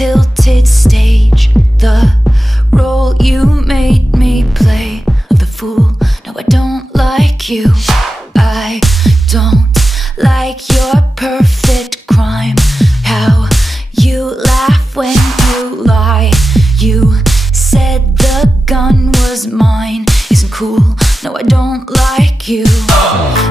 tilted stage, the role you made me play of the fool. No, I don't like you. I don't like your perfect crime. How you laugh when you lie. You said the gun was mine. Isn't cool. No, I don't like you.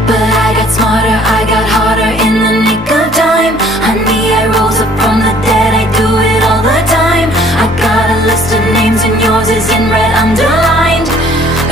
But I got smarter.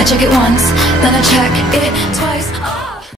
check it once, then I check it twice.